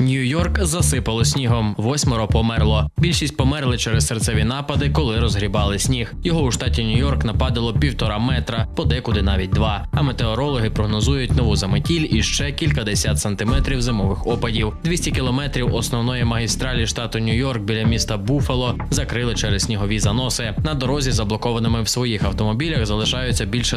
Нью-Йорк засипало снігом. Восьмеро померло. Більшість померли через серцеві напади, коли розгрібали сніг. Його у штаті Нью-Йорк нападало півтора метра, подекуди навіть два. А метеорологи прогнозують нову заметіль і ще кількадесят сантиметрів зимових опадів. 200 кілометрів основної магістралі штату Нью-Йорк біля міста Буфало закрили через снігові заноси. На дорозі, заблокованими в своїх автомобілях, залишаються більше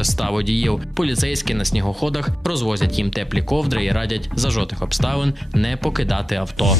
ста водіїв. Поліцейські на снігоходах розвозять їм теплі ковдри і радять за жодних обставин не покидати авто.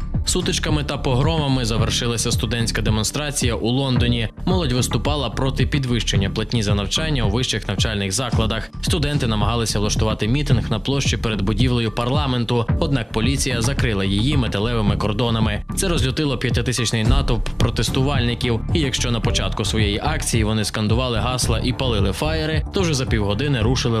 Сутичками та погромами завершилася студентська демонстрація у Лондоні. Молодь виступала проти підвищення платні за навчання у вищих навчальних закладах. Студенти намагалися влаштувати мітинг на площі перед будівлею парламенту. Однак поліція закрила її металевими кордонами. Це розлютило п'ятитисячний натовп протестувальників. І якщо на початку своєї акції вони скандували гасла і палили фаєри, то вже за півгодини рушили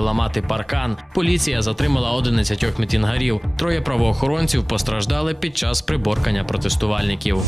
ламати паркан. Поліція затримала 11 мітінгарів. Троє правоохоронців постраждали під час приборкання протестувальників.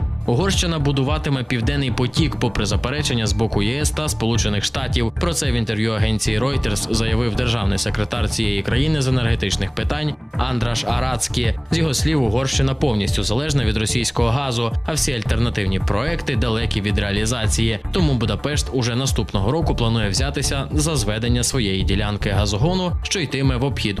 Угорщина будуватиме південний потік, попри заперечення з боку ЄС та Сполучених Штатів. Про це в інтерв'ю агенції Reuters заявив державний секретар цієї країни з енергетичних питань Андраш Арацкі. З його слів, Угорщина повністю залежна від російського газу, а всі альтернативні проекти далекі від реалізації. Тому Будапешт уже наступного року планує взятися за зведення своєї ділянки газогону, що йтиме в обхід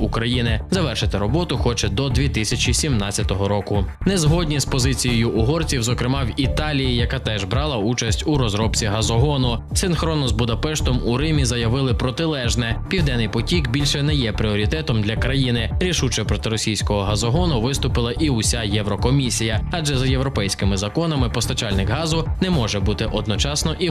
України. Завершити роботу хоче до 2017 року. Не згодні з позицією угорців, зокрема в Італії, яка теж брала участь у розробці газогону. Синхронно з Будапештом у Римі заявили протилежне: південний потік більше не є пріоритетом для країни. Рішуче проти російського газогону виступила і уся Єврокомісія, адже за європейськими законами постачальник газу не може бути одночасно і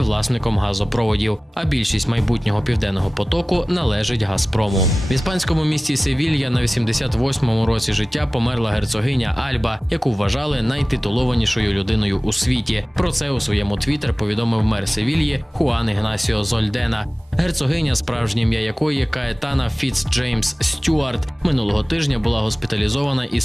власником газопроводів. А більшість майбутнього південного потоку належить Газпрому. В іспанському місті Севілья на 88-му році життя померла герцогиня Альба, яку вважали найтитулованішою людиною у світі. Про це у своєму твіттер повідомив мер Севільї Хуан Ігнасіо Зольдена. Герцогиня, справжнє ім'я якої Каетана Фіц Джеймс Стюарт, минулого тижня була госпіталізована із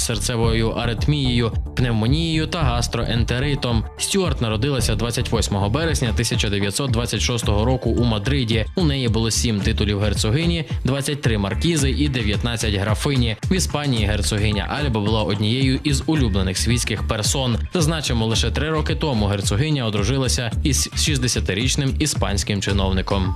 серцевою аритмією, пневмонією та гастроентеритом. Стюарт народилася 28 березня 1926 року у Мадриді. У неї було сім титулів герцогині, 23 маркізи і 19 графині. В Іспанії герцогиня Альба була однією із улюблених світських персон. Зазначимо, лише три роки тому герцогиня одружилася із 60-річним іспанським чиновником.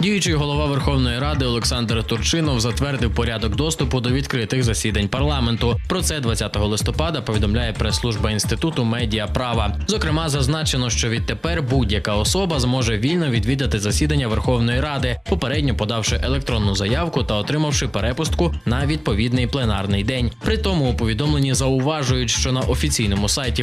Діючий голова Верховної Ради Олександр Турчинов затвердив порядок доступу до відкритих засідань парламенту. Про це 20 листопада повідомляє прес-служба інституту медіа права. Зокрема, зазначено, що відтепер будь-яка особа зможе вільно відвідати засідання Верховної Ради, попередньо подавши електронну заявку та отримавши перепустку на відповідний пленарний день. При тому у повідомленні зауважують, що на офіційному сайті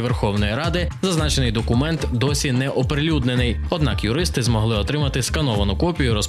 Верховної Ради зазначений документ досі не оприлюднений. Однак юристи змогли отримати скановану копію розпорядження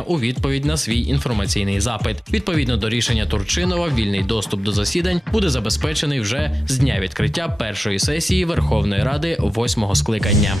у відповідь на свій інформаційний запит. Відповідно до рішення Турчинова, вільний доступ до засідань буде забезпечений вже з дня відкриття першої сесії Верховної Ради восьмого скликання.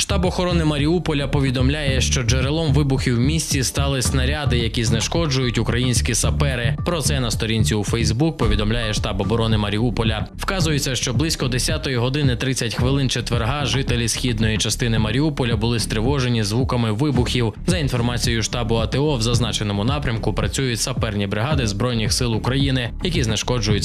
Штаб охорони Маріуполя повідомляє, що джерелом вибухів в місті стали снаряди, які знешкоджують українські сапери. Про це на сторінці у Фейсбук повідомляє штаб оборони Маріуполя. Вказується, що близько 10 години 30 хвилин четверга жителі східної частини Маріуполя були стривожені звуками вибухів. За інформацією штабу АТО, в зазначеному напрямку працюють саперні бригади збройних сил України, які знешкоджують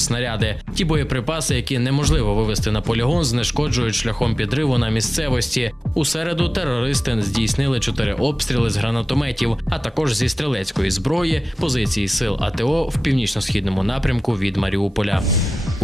снаряди. Ті боєприпаси, які неможливо вивести на полігон, знешкоджують шляхом підриву на місцевості. У середу терористи здійснили чотири обстріли з гранатометів, а також зі стрілецької зброї позиції сил АТО в північно-східному напрямку від Маріуполя.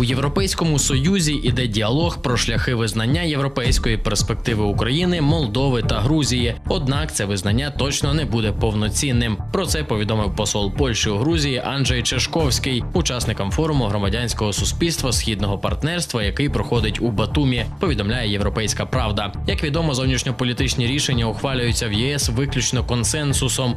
У Європейському Союзі іде діалог про шляхи визнання європейської перспективи України, Молдови та Грузії. Однак це визнання точно не буде повноцінним. Про це повідомив посол Польщі у Грузії Анджей Чешковський, учасникам форуму громадянського суспільства східного партнерства, який проходить у Батумі. Повідомляє Європейська Правда. Як відомо, зовнішньополітичні рішення ухвалюються в ЄС виключно консенсусом,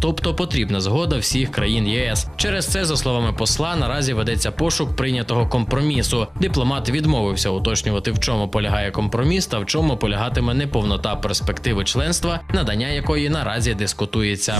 тобто потрібна згода всіх країн ЄС. Через це, за словами посла, наразі ведеться пошук прийнятого компромісу. Дипломат відмовився уточнювати, в чому полягає компроміс та в чому полягатиме неповнота перспективи членства, надання якої наразі дискутується.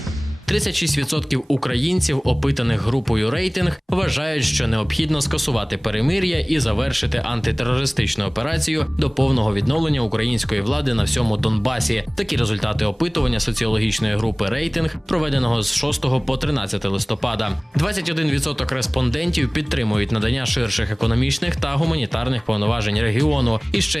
36% українців, опитаних групою рейтинг, вважають, що необхідно скасувати перемир'я і завершити антитерористичну операцію до повного відновлення української влади на всьому Донбасі. Такі результати опитування соціологічної групи рейтинг, проведеного з 6 по 13 листопада. 21% респондентів підтримують надання ширших економічних та гуманітарних повноважень регіону, і ще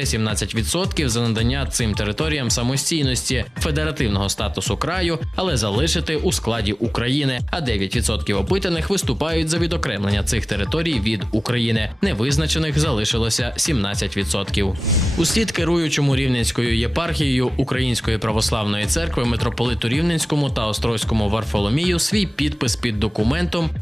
17% за надання цим територіям самостійності, федеративного статусу краю, але залишити у складі України. А 9% опитаних виступають за відокремлення цих територій від України. Невизначених залишилося 17%. Услід керуючому рівненською єпархією Української православної церкви митрополиту Рівненському та Острозькому Варфоломію свій підпис під документом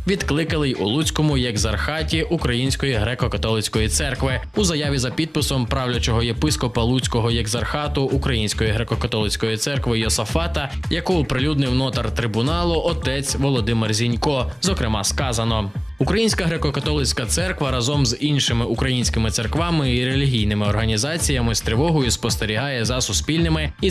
відкликали й у Луцькому екзархаті Української греко-католицької церкви у заяві за підписом правлячого єпископа Луцького екзархату Української греко-католицької церкви Йосафата, яку оприлюднив нотар трибуналу отець Володимир Зінько. Зокрема, сказано. Українська греко-католицька церква разом з іншими українськими церквами і релігійними організаціями з тривогою спостерігає за суспільними і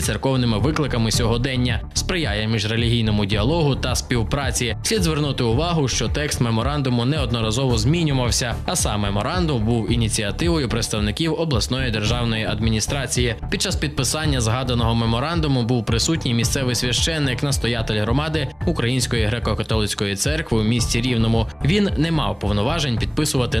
церковними викликами сьогодення, сприяє міжрелігійному діалогу та співпраці. Слід звернути увагу, що текст меморандуму неодноразово змінювався, а сам меморандум був ініціативою представників обласної державної адміністрації. Під час підписання згаданого меморандуму був присутній місцевий священник, настоятель громади Української греко-католицької церкви у місті Рівному. Він не мав повноважень підписувати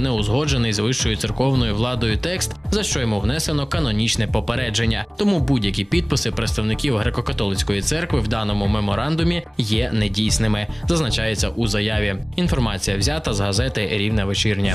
неузгоджений з вищою церковною владою текст, за що йому внесено канонічне попередження. Тому будь-які підписи представників греко-католицької церкви в даному меморандумі є недійсними, зазначається у заяві. Інформація взята з газети Рівне вечірнє.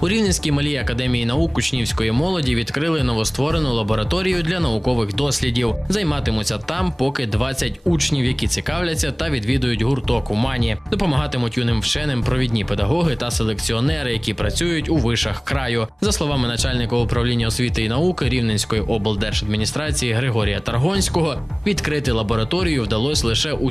У Рівненській малій академії наук учнівської молоді відкрили новостворену лабораторію для наукових дослідів. Займатимуться там поки 20 учнів, які цікавляться та відвідують гурток у мані. Допомагатимуть юним вченим провідні педагоги та селекціонери, які працюють у вишах краю. За словами начальника управління освіти і науки Рівненської облдержадміністрації Григорія Таргонського, відкрити лабораторію вдалося лише у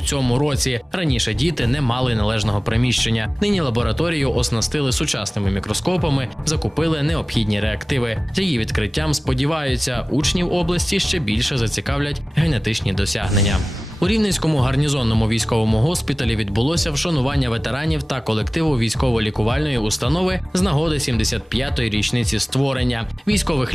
цьому році. Раніше діти не мали належного приміщення. Нині лабораторію оснастили сучасними мікроскопами, закупили необхідні реактиви. З її відкриттям сподіваються, учнів області ще більше зацікавлять генетичні досягнення. У Рівненському гарнізонному військовому госпіталі відбулося вшанування ветеранів та колективу військово-лікувальної установи з нагоди 75-ї річниці створення. Військових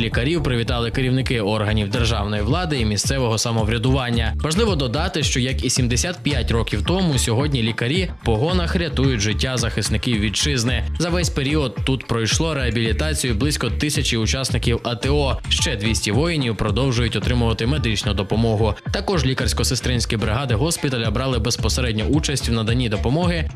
лікарів привітали керівники органів державної влади і місцевого самоврядування. Важливо додати, що як і 75 років тому, сьогодні лікарі в погонах рятують життя захисників вітчизни. За весь період тут пройшло реабілітацію близько тисячі учасників АТО. Ще 200 воїнів продовжують отримувати медичну допомогу. Також лікарсько-сестринські бригади госпіталя брали безпосередню участь в наданні допомоги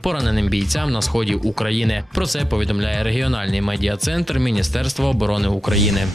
пораненим бійцям на сході України. Про це повідомляє регіональний медіа-центр Міністерства оборони України.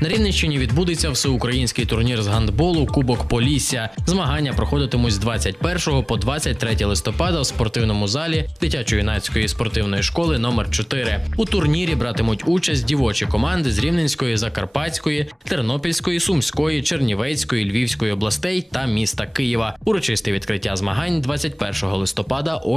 На Рівненщині відбудеться всеукраїнський турнір з гандболу Кубок Полісся. Змагання проходитимуть з 21 по 23 листопада в спортивному залі дитячо-юнацької спортивної школи номер 4 У турнірі братимуть участь дівочі команди з Рівненської, Закарпатської, Тернопільської, Сумської, Чернівецької, Львівської областей та міста Києва. Урочисте відкриття змагань 21 листопада о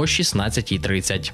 16.30.